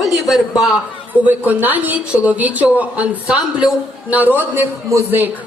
Олі Верба у виконанні чоловічого ансамблю народних музик.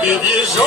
Під'їжджав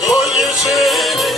до дівчини.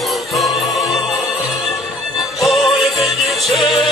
Ой, ти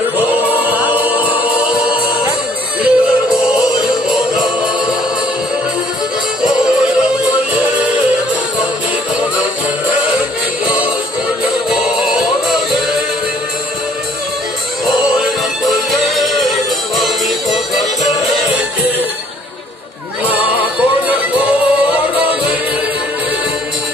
Silver.